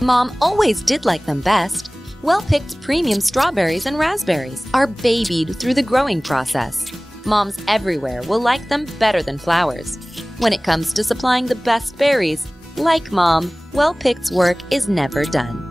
Mom always did like them best. Well•Pict premium strawberries and raspberries are babied through the growing process. Moms everywhere will like them better than flowers. When it comes to supplying the best berries, like Mom, Well•Pict's work is never done.